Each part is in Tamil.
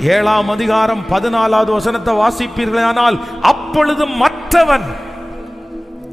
ஏழாம் அதிகாரம் பதினாலாவது வசனத்தை வாசிப்பீர்களானால் அப்பொழுது மற்றவன்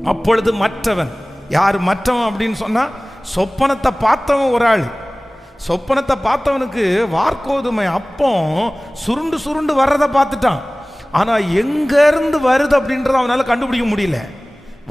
அப்பொழுது மற்றவன். யார் மற்றவன் அப்படின்னு சொன்னா சொப்பனத்தை பார்த்தவன் ஒரு ஆள். சொப்பனத்தை பார்த்தவனுக்கு வார்கோதுமை அப்போ சுருண்டு சுருண்டு வர்றதை பார்த்துட்டான். ஆனா எங்க இருந்து வருது அப்படின்றத அவனால கண்டுபிடிக்க முடியல.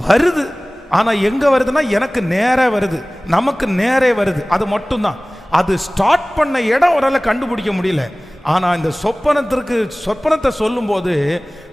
வருது. ஆனா எங்க வருதுன்னா எனக்கு நேரே வருது. நமக்கு நேரே வருது. அது மட்டும்தான். அது ஸ்டார்ட் பண்ண இடம் ஒரு கண்டுபிடிக்க முடியல. ஆனால் இந்த சொப்பனத்திற்கு சொப்பனத்தை சொல்லும்போது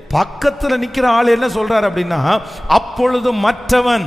பக்கத்தில் நிற்கிற ஆள் என்ன சொல்றாரு அப்படின்னா அப்பொழுது மற்றவன்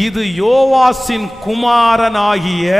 இது யோவாசின் குமாரனாகிய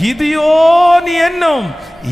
கிதியோன் என்னும்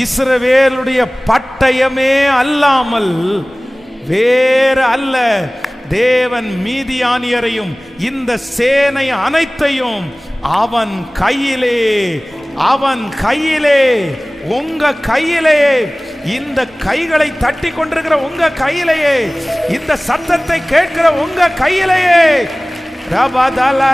இஸ்ரவேலுடைய பட்டயமே அல்லாமல் வேற அல்ல. தேவன் மீதியானியரையும் இந்த சேனை அனைத்தையும் அவன் கையிலே அவன் கையிலே உங்க கையிலே இந்த கைகளை தட்டி கொண்டிருக்கிற உங்க கையிலேயே இந்த சத்தத்தை கேட்கிற உங்க கையிலேயே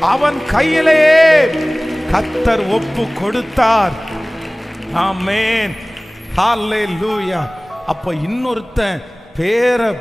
அவன் கையிலேயே கத்தர் ஒப்பு கொடுத்தார். ஆமென். லூயா அப்ப இன்னொருத்தன் பேரை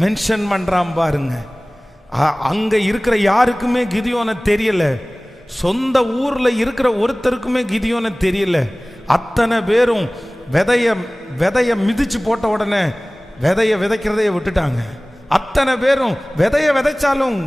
மென்ஷன் பண்றான் பாருங்க. அங்கே அங்க இருக்கிற யாருக்குமே கிதியோன தெரியல. சொந்த ஊர்ல இருக்கிற ஒருத்தருக்குமே கிதியோன தெரியல. அத்தனை பேரும் விதைய விதைய மிதிச்சு போட்ட உடனே விதைய விதைக்கிறதையே விட்டுட்டாங்க. அத்தனை பேரும் விதைய விதைச்சாலும்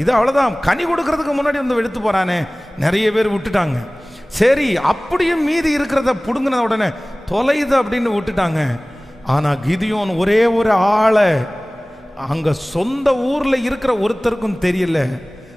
இது அவ்வளோதான் கனி கொடுக்கறதுக்கு முன்னாடி வந்து எடுத்து போறானே. நிறைய பேர் விட்டுட்டாங்க. சரி அப்படியும் மீதி இருக்கிறத பிடுங்கின உடனே தொலைது அப்படின்னு விட்டுட்டாங்க. ஆனால் கிதியோன் ஒரே ஒரு ஆளை அங்கே சொந்த ஊரில் இருக்கிற ஒருத்தருக்கும் தெரியல.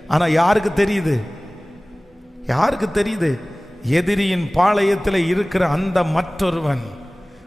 ஆனால் யாருக்கு தெரியுது? யாருக்கு தெரியுது? எதிரியின் பாளையத்தில் இருக்கிற அந்த மற்றொருவன்.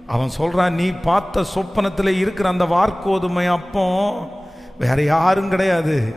அவன் சொல்கிறான் நீ பார்த்த சொப்பனத்தில் இருக்கிற அந்த வார்க்கோதுமை அப்போ வேற யாரும் கிடையாது.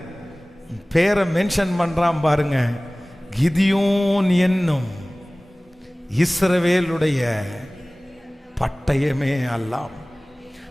பேரை மென்ஷன் பண்ணுறான் பாருங்க கிதியோன் என்னும் இஸ்ரவேலுடைய பட்டயமே அல்லாம்.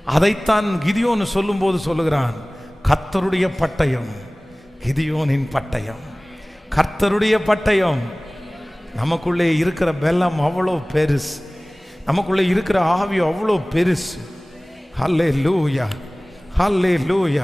அதைத்தான் கிதியோன்னு சொல்லும்போது சொல்லுகிறான் கத்தருடைய பட்டயம் கிதியோனின் பட்டயம் கர்த்தருடைய பட்டயம் நமக்குள்ளே இருக்கிற பெல்லம் அவ்வளோ பெருசு. நமக்குள்ளே இருக்கிற ஆவி அவ்வளோ பெருசு. ஹல்லே லூயா ஹல்லே லூயா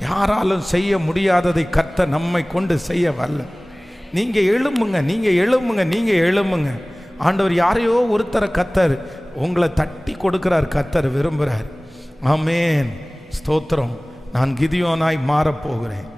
யாராலும் செய்ய முடியாததை கத்த நம்மை கொண்டு செய்ய வல்ல. நீங்கள் எழும்புங்க நீங்கள் எழும்புங்க நீங்கள் எழும்புங்க. ஆண்டவர் யாரையோ ஒருத்தரை கத்தர் உங்களை தட்டி கொடுக்கிறார் கத்தர் விரும்புகிறார். ஆமேன். ஸ்தோத்திரம். நான் கிதியோனாய் மாறப்போகிறேன்.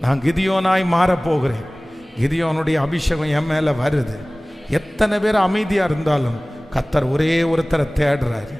நான் கிதியோனாய் மாறப் போகிறேன் கிதியோனுடைய அபிஷேகம் என் மேலே வருது. எத்தனை பேர் அமைதியாக இருந்தாலும் கத்தர் ஒரே ஒருத்தரை தேடுறாரு.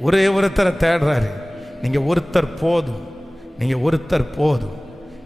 ஒரே ஒருத்தரை தேடுறாரு. நீங்கள் ஒருத்தர் போதும். நீங்கள் ஒருத்தர் போதும்.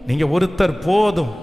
நீங்கள் ஒருத்தர் போதும்.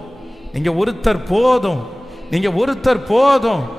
நீங்கள் ஒருத்தர் போதும். நீங்கள் ஒருத்தர் போதும்.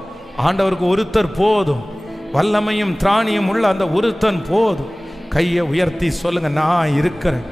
ஆண்டவருக்கு ஒருத்தர் போதும். வல்லமையும் திராணியும் உள்ள அந்த ஒருத்தன் போதும். கையை உயர்த்தி சொல்லுங்க நான் இருக்கிறேன்.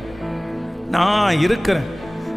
நான் இருக்கிறேன்.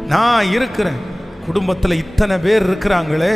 நான் இருக்கிறேன். குடும்பத்தில் இத்தனை பேர் இருக்கிறாங்களே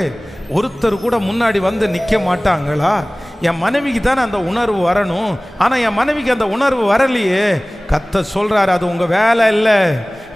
ஒருத்தர் கூட முன்னாடி வந்து நிற்க மாட்டாங்களா? என் மனைவிக்கு தானே அந்த உணர்வு வரணும். ஆனால் என் மனைவிக்கு அந்த உணர்வு வரலையே. கத்த சொல்கிறாரு அது உங்கள் வேலை இல்லை.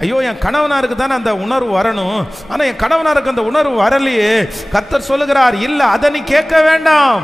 ஐயோ என் கணவனாருக்கு தானே அந்த உணர்வு வரணும். ஆனால் என் கணவனாருக்கு அந்த உணர்வு வரலையே. கத்தர் சொல்லுகிறார் இல்லை அதை நீ கேட்க வேண்டாம்.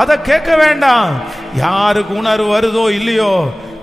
அதை கேட்க வேண்டாம். யாருக்கு உணர்வு வருதோ இல்லையோ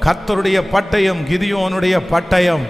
கத்தருடைய பட்டயம் கிதியோனுடைய பட்டயம்.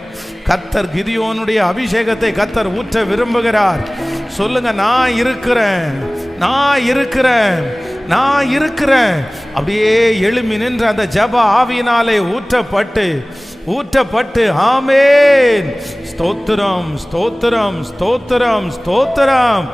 கத்தர் கிதியோனுடைய அபிஷேகத்தை கத்தர் ஊற்ற விரும்புகிறார். சொல்லுங்க நான் இருக்கிறேன் நான் இருக்கிறேன் நான் இருக்கிறேன். அப்படியே எழுமி நின்ற அந்த ஜப ஆவியினாலே ஊற்றப்பட்டு ஊற்றப்பட்டு ஆமேன். ஸ்தோத்திரம் ஸ்தோத்திரம் ஸ்தோத்திரம் ஸ்தோத்திரம்.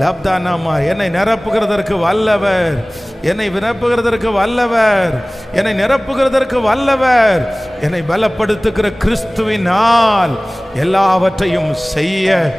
லப்தானாமா என்னை நிரப்புகிறதற்கு வல்லவர். என்னை நிரப்புகிறதற்கு வல்லவர். என்னை நிரப்புகிறதற்கு வல்லவர். என்னை பலப்படுத்துகிற கிறிஸ்துவினால் எல்லாவற்றையும் செய்ய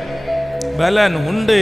பலன் உண்டு.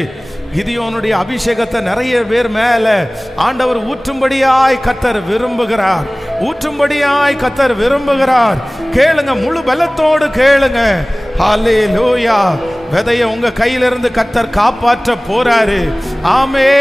கிதியோனுடைய அபிஷேகத்தை நிறைய பேர் மேல ஆண்டவர் ஊற்றும்படியாய் கத்தர் விரும்புகிறார். ஊற்றும்படியாய் கத்தர் விரும்புகிறார். கேளுங்க முழு பலத்தோடு கேளுங்க. ஹாலே லூயா விதைய உங்க கையிலிருந்து கத்தர் காப்பாற்ற போறாரு. ஆமே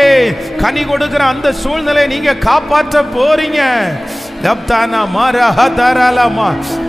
கனி கொடுக்கிற அந்த சூழ்நிலை நீங்க காப்பாற்ற போறீங்க.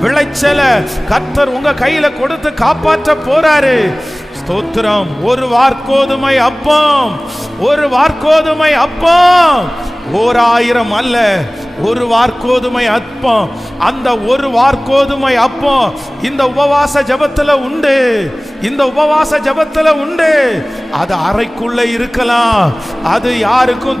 விளைச்சல கத்தர் உங்க கையில கொடுத்து காப்பாற்ற போறாரு. ஸ்தோத்திரம். ஒரு வார்கோதுமை அப்பம். ஒரு வார்க்கோதுமை அப்பம். ஓர் ஆயிரம் அல்ல ஒரு வார்கோதுமை அப்பம் அந்த ஒரு வார்கோதுமை அப்பம் இந்த உபவாச ஜபத்துல உண்டு. இந்த உபவாச ஜபத்துல உண்டு. அது அறைக்குள்ள இருக்கலாம் அது யாருக்கும்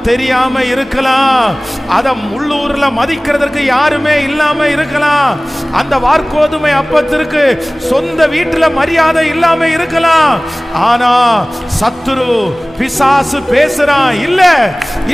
தெரியாம இருக்கலாம். அத உள்ளூர்ல மதிக்கிறதுக்கு யாருமே இல்லாம இருக்கலாம். அந்த வார்கோதுமை அப்பத்திற்கு சொந்த வீட்டுல மரியாதை இல்லாம இருக்கலாம். ஆனா சத்துரு பிசாசு பேசுறான். இல்ல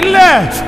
இல்ல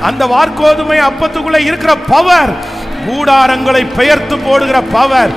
அந்த வார்கோதுமை அப்பத்துக்குள்ள இருக்கிற பவர் கூடாரங்களை பெயர்த்து போடுகிற பவர்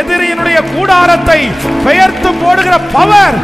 எதிரியினுடைய கூடாரத்தை பெயர்த்து போடுகிற பவர்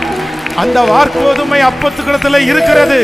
அந்த வார்கோதுமை அப்பத்துக்கிடத்துல இருக்கிறது.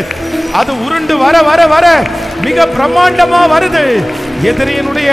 அது உருண்டு வர வர வர மிக பிரம்மாண்டமா வருது. எதிரியினுடைய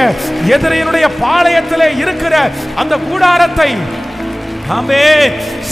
எதிரியினுடைய பாளையத்திலே இருக்கிற அந்த கூடாரத்தை ஆமே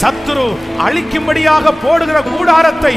சத்துரு அழிக்கும்படியாக போடுகிற கூடாரத்தை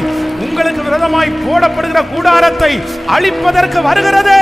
உங்களுக்கு விரதமாய் போடப்படுகிற கூடாரத்தை அழிப்பதற்கு வருகிறது.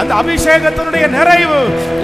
அந்த அபிஷேகத்தினுடைய நிறைவு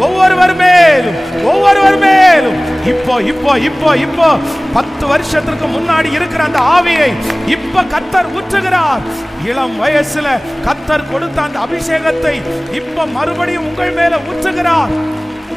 ஒவ்வொருவர் மேலும் ஒவ்வொருவர் மேலும். இப்போ இப்போ இப்போ இப்போ பத்து வருஷத்திற்கு முன்னாடி இருக்கிற அந்த ஆவியை இப்ப கத்தர் ஊற்றுகிறார். இளம் வயசுல கத்தர் கொடுத்த அந்த அபிஷேகத்தை இப்ப மறுபடியும் உங்கள் மேல ஊற்றுகிறார்.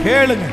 கேளுங்க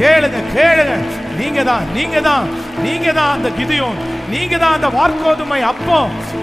கேளுங்க கேளுங்க. நீங்க தான் நீங்க தான் நீங்க தான் அந்த கிதியோன். நீங்க தான் அந்த வார்க்கோதுமை அப்போ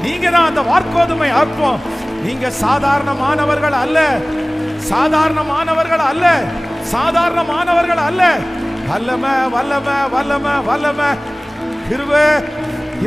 நீங்க தான் அந்த வார்க்கோதுமை அப்போ நீங்க சாதாரணமானவர்கள் அல்ல. சாதாரணமானவர்கள் அல்ல. சாதாரணமானவர்கள் அல்ல. வல்லம வல்லம வல்லம வல்லம. கிருபை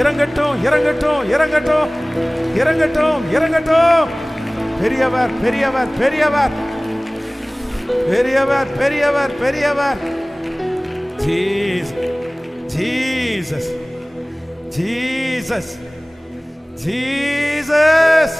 இறங்கட்டும் இறங்கட்டும் இறங்கட்டும். இறங்கட்டும் இறங்கட்டும். பெரியவர் பெரியவர் பெரியவர். பெரியவர் பெரியவர் பெரியவர். ஜீசஸ் ஜீசஸ் ஜீசஸ்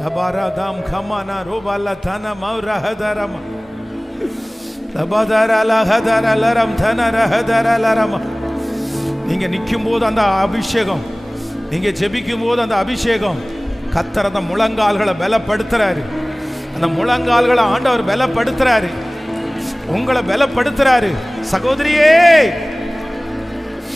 தபாராதாம் கமானா ரூபால ரூபல தன மௌரஹதரம லபதர லஹதர லரம் தன ரஹதர லரம நீங்க நிற்கும் போது அந்த அபிஷேகம் நீங்க ஜெபிக்கும் போது அந்த அபிஷேகம் கத்தரத முழங்கால்களை பலப்படுத்துறாரு. அந்த முழங்கால்களை ஆண்டவர் பலப்படுத்துறாரு. உங்களை பலப்படுத்துறாரு. சகோதரியே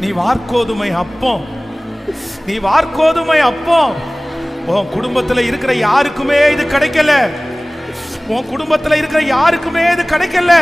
நீ வார்க்கோதுமை அப்பம். நீ வார்க்கோதுமை அப்பம். உன் குடும்பத்துல இருக்கிற யாருக்குமே இது கிடைக்கல. உன் குடும்பத்துல இருக்கிற யாருக்குமே இது கிடைக்கல.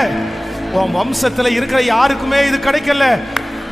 உன் வம்சத்துல இருக்கிற யாருக்குமே இது கிடைக்கல.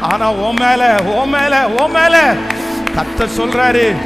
ஆனா ஓ மேல ஓ மேல ஓ மேல கத்த சொல்றாரு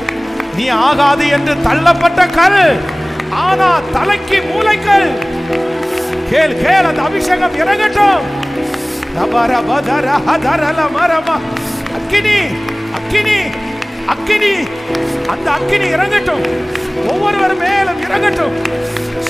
நீ ஆகாது என்று தள்ளப்பட்ட கல். ஆனா தலைக்கு மூளைக்கல் கேள் கேள் அந்த அபிஷேகம் இறங்கட்டும். ரபர பதர ஹதரல மரம அக்கினி அக்கினி அக்கினி. அந்த அக்கினி இறங்கட்டும். ஒவ்வொருவர் மேலும் இறங்கட்டும்.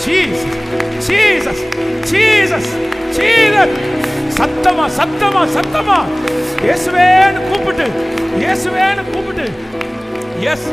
ஜீசஸ் ஜீசஸ் ஜீசஸ் சத்தமா சத்தமா சத்தமா. இயேசுவேன்னு கூப்பிட்டு இயேசுவேன்னு கூப்பிட்டு. எஸ்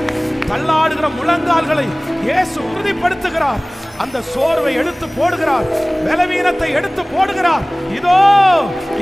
தள்ளாடுகிற முழங்கால்களை இயேசு உறுதிப்படுத்துகிறார். அந்த சோர்வை எடுத்து போடுகிறார். பலவீனத்தை எடுத்து போடுகிறார். இதோ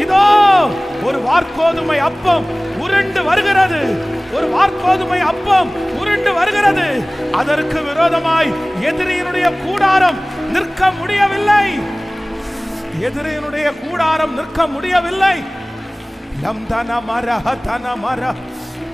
இதோ ஒரு வார்க்கோதுமை அப்பம் உருண்டு வருகிறது. ஒரு வார்க்கோதுமை அப்பம் உருண்டு வருகிறது. அதற்கு விரோதமாய் எதிரியினுடைய கூடாரம் நிற்க முடியவில்லை. எதிரியினுடைய கூடாரம் நிற்க முடியவில்லை. நம் தன மரஹ தன மர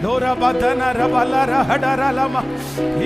ದೋರಬದನ ರಬಲ ರಹಡರಲಮ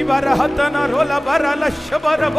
ಇವರ ಹತನ ರೋಲ ಬರಲ ಶಬರಬ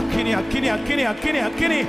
ಅಕ್ಕಿನಿ ಅಕ್ಕಿನಿ ಅಕ್ಕಿನಿ ಅಕ್ಕಿನಿ ಅಕ್ಕಿನಿ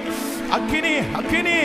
ಅಕ್ಕಿನಿ ಅಕ್ಕಿನಿ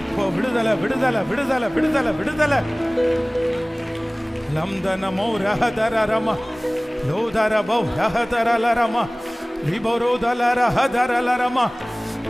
இப்போ விடுதலை விடுதலை விடுதலை விடுதலை விடுதலை லம்தனமோ ரஹதர ரம லோதரபோ ரஹதர லரம லிபரோதல ரஹதர லரம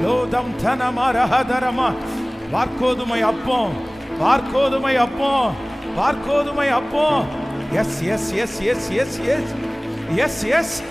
லோதம் தனம ரஹதரம வார்க்கோதுமை அப்போ வார்க்கோதுமை அப்போ பார்க்கோதுமை அப்போ. Yes yes yes yes yes yes yes yes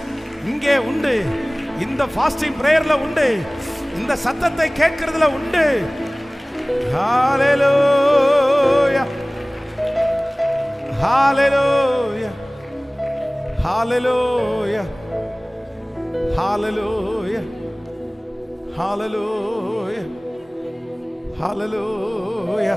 இங்கே உண்டு. இந்த ஃபாஸ்டிங் பிரேயர்ல உண்டு. இந்த சத்தத்தை கேட்கிறதுல உண்டு. ஹalleluya ஹalleluya ஹalleluya ஹalleluya ஹalleluya ஹalleluya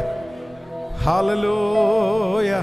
ஹalleluya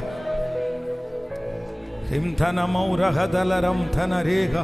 ரிம்தனமௌரகதலரம் தனரேக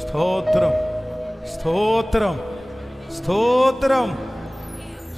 ஸ்தோத்ரம் ஸ்தோத்ரம் ஸ்தோத்திரம்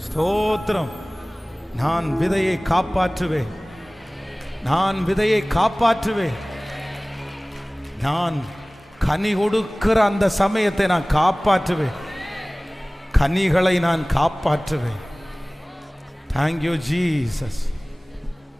ஸ்தோத்திரம் நான் விதையை காப்பாற்றுவேன். நான் விதையை காப்பாற்றுவேன். நான் கனி கொடுக்கிற அந்த சமயத்தை நான் காப்பாற்றுவேன். கனிகளை நான் காப்பாற்றுவேன். தேங்க்யூ ஜீசஸ்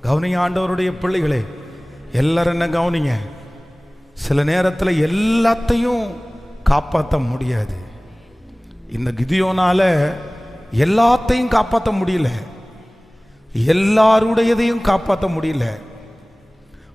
கவனிங்க ஆண்டவருடைய பிள்ளைகளே எல்லாரும் என்ன கவனிங்க? சில நேரத்தில் எல்லாத்தையும் காப்பாற்ற முடியாது. இந்த கிதியோனால எல்லாத்தையும் காப்பாற்ற முடியல. எல்லாருடையதையும் காப்பாற்ற முடியல.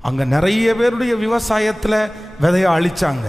அங்கே நிறைய பேருடைய விவசாயத்தில் விதைய அழிச்சாங்க.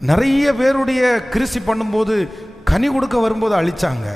நிறைய பேருடைய கிருஷி பண்ணும்போது கனி கொடுக்க வரும்போது அழிச்சாங்க.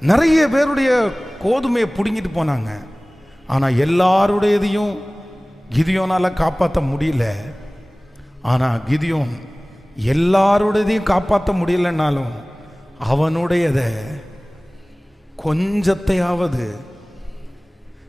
நிறைய பேருடைய கோதுமையை பிடுங்கிட்டு போனாங்க. ஆனால் எல்லாருடையதையும் கிதியோனால் காப்பாற்ற முடியல. ஆனால் கிதியோன் எல்லாருடையதையும் காப்பாற்ற முடியலன்னாலும் அவனுடையதை கொஞ்சத்தையாவது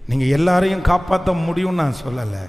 நீங்கள் எல்லாரையும் காப்பாற்ற முடியும்னு நான் சொல்லலை.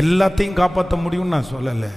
எல்லாத்தையும் காப்பாற்ற முடியும்னு நான் சொல்லலை.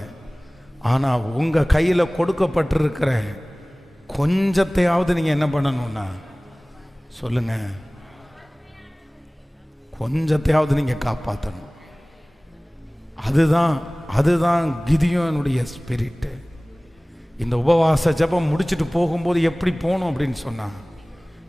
ஆனால் உங்கள் கையில் கொடுக்கப்பட்டிருக்கிற கொஞ்சத்தையாவது நீங்கள் என்ன பண்ணணும்னா சொல்லுங்க. கொஞ்சத்தையாவது நீங்கள் காப்பாற்றணும் அதுதான் அதுதான் கிதியோனுடைய ஸ்பிரிட்டு இந்த உபவாச ஜெபம் முடிச்சுட்டு போகும்போது எப்படி போகணும் அப்படின்னு சொன்னா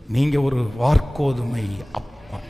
நீங்க ஒரு வார்க்கோதுமை அப்பம்.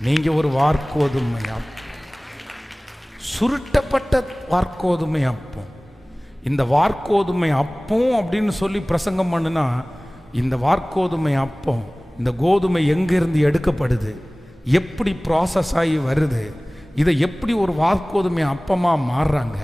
நீங்க ஒரு வார்க்கோதுமை அப்பம். சுருட்டப்பட்ட வார்க்கோதுமை அப்பம். இந்த வார்க்கோதுமை அப்பம் அப்படின்னு சொல்லி பிரசங்கம் பண்ணுனா இந்த வார்க்கோதுமை அப்பம் இந்த கோதுமை எங்கேருந்து எடுக்கப்படுது? எப்படி ப்ராசஸ் ஆகி வருது? இதை எப்படி ஒரு வார்க்கோதுமை அப்பமாக மாறுறாங்க?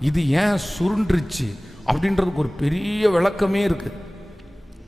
இது ஏன் சுருண்டுருச்சு? அப்படின்றதுக்கு ஒரு பெரிய விளக்கமே இருக்குது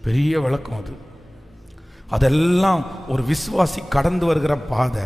பெரிய விளக்கம் அது. அதெல்லாம் ஒரு விசுவாசி கடந்து வருகிற பாதை.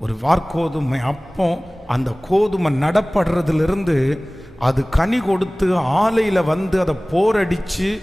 ஒரு வார்க்கோதுமை அப்பம் அந்த கோதுமை நடப்படுறதுலேருந்து அது கனி கொடுத்து ஆலையில் வந்து அதை போரடிச்சு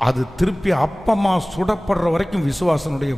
அது திருப்பி அப்பமா சுடப்படுற வரைக்கும் விசுவாசனுடைய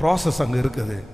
ப்ராசஸ் அங்கே இருக்குது.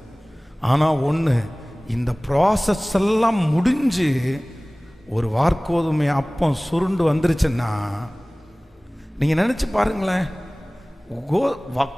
ஆனால் ஒன்று இந்த ப்ராசஸ் எல்லாம் முடிஞ்சு ஒரு வார்க்கோதுமை அப்பம் சுருண்டு வந்துருச்சுன்னா நீங்கள் நினச்சி பாருங்களேன் கோ வ-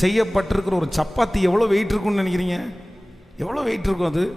செய்யப்பட்டிருக்கிற ஒரு சப்பாத்தி எவ்வளோ வெயிட் இருக்கும்னு நினைக்கிறீங்க? எவ்வளோ வெயிட் இருக்கும் அது?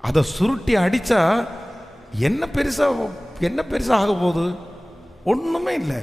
அதை சுருட்டி அடித்தா என்ன பெருசாக என்ன பெருசாக ஆக போகுது? ஒன்றுமே இல்லை.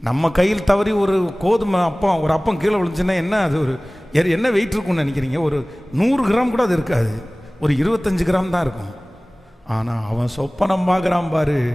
நம்ம கையில் தவறி ஒரு கோதுமை அப்பம் ஒரு அப்பம் கீழே விழுந்துச்சுன்னா என்ன அது ஒரு என்ன வெயிட் இருக்கும்னு நினைக்கிறீங்க? ஒரு நூறு கிராம் கூட அது இருக்காது. ஒரு இருபத்தஞ்சு கிராம் தான் இருக்கும். ஆனால் அவன் சொப்பனம் பார்க்குறான் பாரு.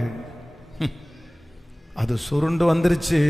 அது சுருண்டு வந்துருச்சு.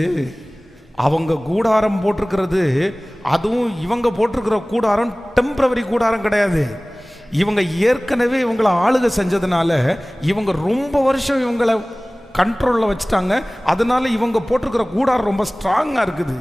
அவங்க கூடாரம் போட்டிருக்கிறது அதுவும் இவங்க போட்டிருக்கிற கூடாரம் டெம்பரவரி கூடாரம் கிடையாது. இவங்க ஏற்கனவே இவங்களை ஆளுக செஞ்சதுனால இவங்க ரொம்ப வருஷம் இவங்களை கண்ட்ரோலில் வச்சுட்டாங்க. அதனால இவங்க போட்டிருக்கிற கூடாரம் ரொம்ப ஸ்ட்ராங்காக இருக்குது.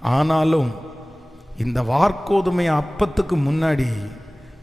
ஆனாலும் இந்த வார்க்கோதுமை அப்பத்துக்கு முன்னாடி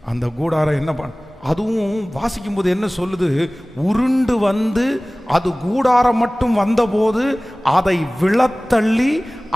அந்த கூடாரம் என்ன பண்ண அதுவும் வாசிக்கும்போது என்ன சொல்லுது? உருண்டு வந்து அது கூடாரம் மட்டும் வந்தபோது அதை விழத்தள்ளி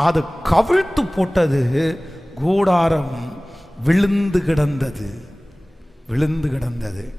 அது கவிழ்த்து போட்டது கூடாரம் விழுந்து கிடந்தது. விழுந்து கிடந்தது.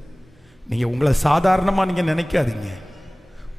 நீங்கள் உங்களை சாதாரணமாக நீங்கள் நினைக்காதீங்க.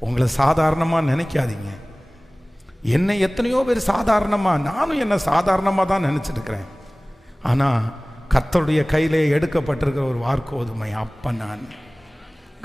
உங்களை சாதாரணமாக நினைக்காதீங்க. என்னை எத்தனையோ பேர் சாதாரணமாக நானும் என்னை சாதாரணமாக தான் நினச்சிருக்கிறேன். ஆனால் கத்தருடைய கையிலே எடுக்கப்பட்டிருக்கிற ஒரு வார்க்கோதுமை அப்போ நான்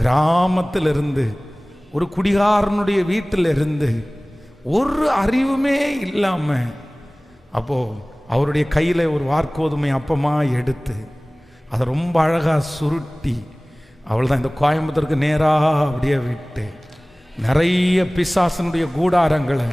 கிராமத்திலிருந்து ஒரு குடிகாரனுடைய வீட்டில் இருந்து ஒரு அறிவுமே இல்லாமல் அப்போது அவருடைய கையில் ஒரு வார்க்கோதுமை அப்பமாக எடுத்து அதை ரொம்ப அழகாக சுருட்டி அவள் தான் இந்த கோயம்புத்தூருக்கு நேராக அப்படியே விட்டு நிறைய பிசாசனுடைய கூடாரங்களை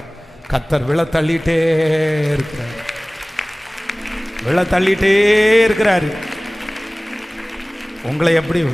கத்தர் விழ தள்ளிட்டே இருக்கிறார். விழ தள்ளிட்டே இருக்கிறாரு. உங்களை எப்படி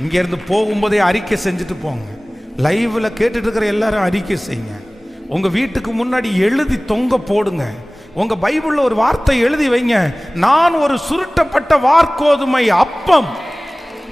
இங்க இருந்து போகும்போதே அறிக்கை செஞ்சுட்டு போங்க. லைவ்ல கேட்டுட்டு இருக்கிற எல்லாரும் அறிக்கை செய்யுங்க. உங்க வீட்டுக்கு முன்னாடி எழுதி தொங்க போடுங்க. உங்க பைபிள்ல ஒரு வார்த்தை எழுதி வைங்க. நான் ஒரு சுருட்டப்பட்ட வார்க்கோதுமை அப்பம்.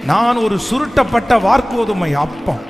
நான் ஒரு சுருட்டப்பட்ட வார்க்கோதுமை அப்பம்.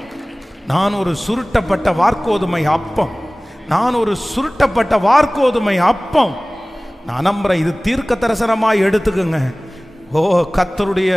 நான் ஒரு சுருட்டப்பட்ட வார்க்கோதுமை அப்பம். நான் ஒரு சுருட்டப்பட்ட வார்க்கோதுமை அப்பம். நான் நம்புறேன் இது தீர்க்க தரிசனமாக எடுத்துக்கோங்க. ஓ கத்தருடைய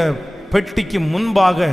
பெட்டிக்கு முன்பாக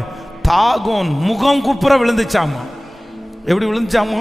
தாகோன் முகம் குப்புற விழுந்துச்சாமா? எப்படி விழுந்துச்சாமோ?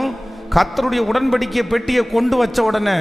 கத்தருடைய உடன்படிக்கை பெட்டியை கொண்டு வச்ச உடனே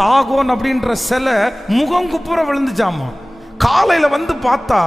தாகோன் அப்படின்ற சிலை முகம் குப்புற விழுந்துச்சாமா? காலையில் வந்து பார்த்தா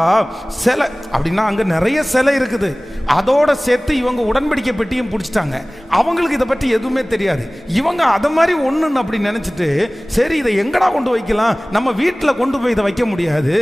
சிலை அப்படின்னா அங்கே நிறைய சிலை இருக்குது. அதோட சேர்த்து இவங்க உடன்படிக்கை பெட்டியும் பிடிச்சிட்டாங்க. அவங்களுக்கு இதை பற்றி எதுவுமே தெரியாது. இவங்க அதை மாதிரி ஒன்றுன்னு அப்படி நினச்சிட்டு சரி இதை எங்கடா கொண்டு வைக்கலாம்? நம்ம வீட்டில் கொண்டு போய் இதை வைக்க முடியாது.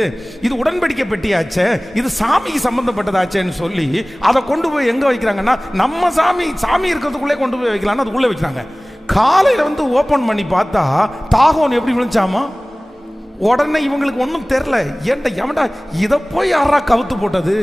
இது உடன்படிக்கை பெட்டியாச்சே இது சாமிக்கு சம்மந்தப்பட்டதாச்சேன்னு சொல்லி அதை கொண்டு போய் எங்கே வைக்கிறாங்கன்னா நம்ம சாமி சாமி இருக்கிறதுக்குள்ளே கொண்டு போய் வைக்கலாம்னு அதுக்குள்ளே வைக்கிறாங்க. காலையில் வந்து ஓப்பன் பண்ணி பார்த்தா தாகோன் எப்படி விழுந்துச்சாமா? உடனே இவங்களுக்கு ஒன்றும் தெரில ஏன்டா எவன்டா இதை போய் யாரா கவுத்து போட்டது?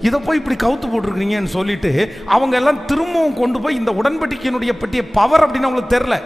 இதை போய் இப்படி கவுத்து போட்டிருக்கீங்கன்னு சொல்லிட்டு அவங்க எல்லாம் திரும்பவும் கொண்டு போய் இந்த உடன்படிக்கையினுடைய பற்றிய பவர் அப்படின்னு அவங்களுக்கு தெரில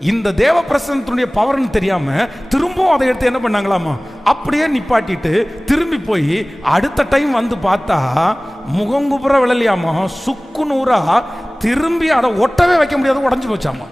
இந்த தேவ பிரசனத்தினுடைய பவர்னு தெரியாம திரும்பவும் அதை எடுத்து என்ன பண்ணாங்களாமா? அப்படியே நிப்பாட்டிட்டு திரும்பி போய் அடுத்த டைம் வந்து பார்த்தா முகங்குபுற விழலையாமா? சுக்கு நூறா திரும்பி அதை ஒட்டவே வைக்க முடியாது உடஞ்சு போச்சாமா?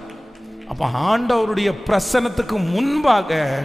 அப்ப ஆண்டவருடைய பிரசனத்துக்கு முன்பாக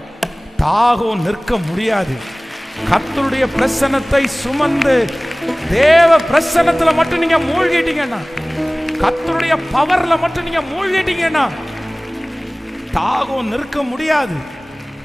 தாகம் நிற்க முடியாது. கத்தருடைய பிரசனத்தை சுமந்து தேவ பிரசனத்துல மட்டும் நீங்க மூழ்கிட்டீங்கன்னா கத்தருடைய பவர்ல மட்டும் நீங்க மூழ்கிட்டீங்கன்னா தாகம் நிற்க முடியாது.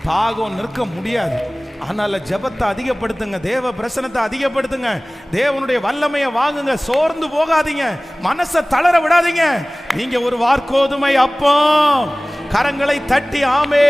தாகம் நிற்க முடியாது. அதனால ஜெபத்தை அதிகப்படுத்துங்க தேவ பிரசனத்தை அதிகப்படுத்துங்க. தேவனுடைய வல்லமையை வாங்குங்க சோர்ந்து போகாதீங்க. மனசை தளர விடாதீங்க. நீங்க ஒரு வார்க்கோதுமை அப்பம். கரங்களை தட்டி ஆமே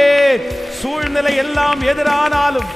சூழ்நிலை எல்லாம் எதிரானாலும்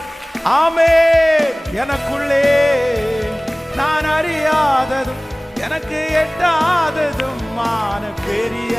ஆமே எனக்குள்ளே நான் அறியாததும் எனக்கு எட்டாததுமான பெரிய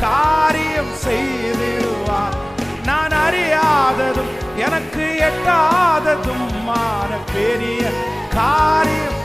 காரியம் செய்திடுவார். நான் அறியாததும் எனக்கு எட்டாததுமான பெரிய காரியம்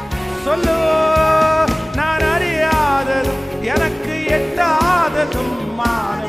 சொல்லுவோம் நான் அறியாததும் எனக்கு எட்டாததுமான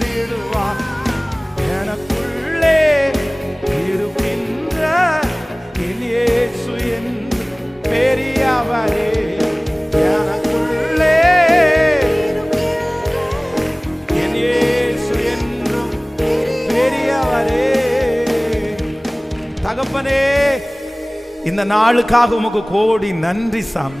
இந்த நாளுக்காக உமக்கு கோடி நன்றி சாமி.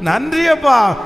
நன்றி அப்பா.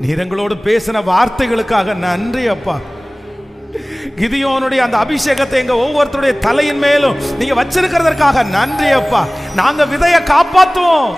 நீர் எங்களோடு பேசின வார்த்தைகளுக்காக நன்றி அப்பா. கிதியோனுடைய அந்த அபிஷேகத்தை எங்க ஒவ்வொருத்தருடைய தலையின் மேலும் நீங்க வச்சிருக்கிறதற்காக நன்றி அப்பா. நாங்க விதைய காப்பாத்துவோம்.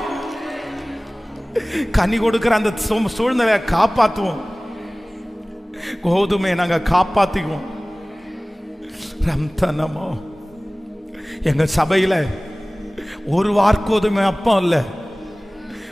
கனி கொடுக்கிற அந்த சூழ்நிலையை காப்பாத்துவோம். கோதுமையை நாங்க காப்பாத்திக்குவோம். ரம்தனமோ. எங்க சபையில ஒரு வார்க்கோதுமை அப்பம் இல்லை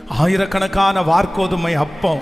ஆயிரக்கணக்கான வார்க்கோதுமை அப்பம்.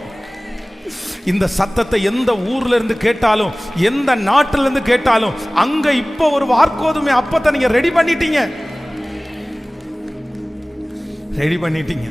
இந்த சத்தத்தை எந்த ஊர்ல இருந்து கேட்டாலும் எந்த நாட்டில இருந்து கேட்டாலும் அங்க இப்ப ஒரு வார்க்கோதுமை அப்பத்தை நீங்க ரெடி பண்ணிட்டீங்க. ரெடி பண்ணிட்டீங்க.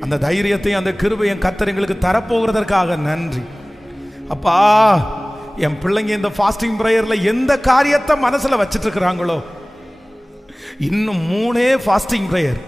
அந்த தைரியத்தையும் அந்த கிருபையும் கத்தர் எங்களுக்கு தரப்போகிறதற்காக நன்றி. அப்பா என் பிள்ளைங்க இந்த ஃபாஸ்டிங் ப்ரேயரில் எந்த காரியத்தை மனசில் வச்சுட்டு இருக்கிறாங்களோ இன்னும் மூணே ஃபாஸ்டிங் ப்ரேயர்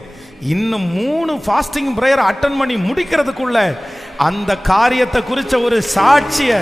இன்னும் மூணு ஃபாஸ்டிங் ப்ரேயர் அட்டன் பண்ணி முடிக்கிறதுக்குள்ள அந்த காரியத்தை குறித்த ஒரு சாட்சிய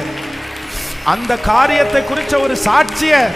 அந்த காரியத்தை குறித்த ஒரு சாட்சிய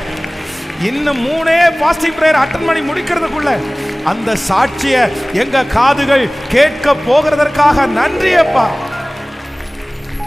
இன்னும் மூணே ஃபாஸ்டிங் ப்ரேயர் அட்டன் பண்ணி முடிக்கிறதுக்குள்ள அந்த சாட்சிய எங்க காதுகள் கேட்க போகிறதற்காக நன்றியப்பா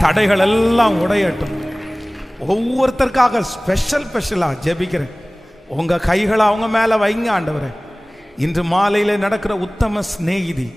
தடைகள் எல்லாம் உடையட்டும். ஒவ்வொருத்தருக்காக ஸ்பெஷல் ஸ்பெஷலாக ஜெபிக்கிறேன். உங்கள் கைகளை அவங்க மேலே வைங்க ஆண்டவரே. இன்று மாலையில் நடக்கிற உத்தம சிநேகிதி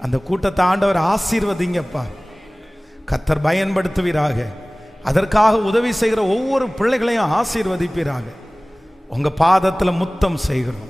அந்த கூட்டத்தை ஆண்டவர் ஆசீர்வதிங்கப்பா. கத்தர் பயன்படுத்துவீராக. அதற்காக உதவி செய்கிற ஒவ்வொரு பிள்ளைகளையும் ஆசீர்வதிப்பீராக. உங்கள் பாதத்தில் முத்தம் செய்கிறோம்.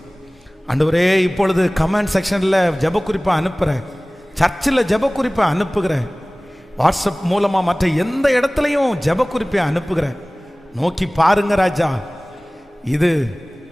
ஆண்டவரே இப்பொழுது கமெண்ட் செக்ஷனில் ஜபக்குறிப்பை அனுப்புகிறேன் சர்ச்சில் ஜபக்குறிப்பை அனுப்புகிறேன் வாட்ஸ்அப் மூலமாக மற்ற எந்த இடத்துலையும் ஜபக்குறிப்பை அனுப்புகிறேன் நோக்கி பாருங்க ராஜா. இது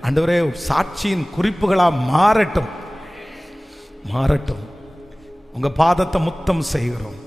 அண்டவரே சாட்சியின் குறிப்புகளாக மாறட்டும். மாறட்டும். உங்க பாதத்தை முத்தம் செய்கிறோம்.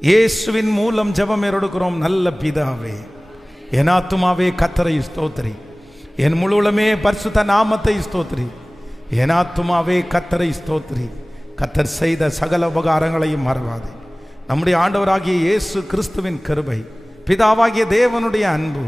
இயேசுவின் மூலம் ஜெபம் எடுக்கிறோம் நல்ல பிதாவே. என் ஆத்துமாவே கத்தரை ஸ்தோத்திரி. என் முழுவலுமே பரிசுத்த நாமத்தை ஸ்தோத்திரி. என் ஆத்துமாவே கத்தரை ஸ்தோத்திரி. கத்தர் செய்த சகல உபகாரங்களையும் மறவாதே. நம்முடைய ஆண்டவராகிய இயேசு கிறிஸ்துவின் கருவை பிதாவாகிய தேவனுடைய அன்பு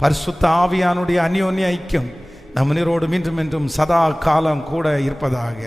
பரிசுத்த ஆவியானுடைய அந்யோன்ய ஐக்கியம் நம் நீரோடு மீண்டும் என்றும் சதா காலம் கூட இருப்பதாக.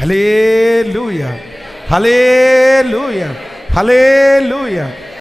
ஹலே லூயா ஹலே லூயா ஹலே லூயா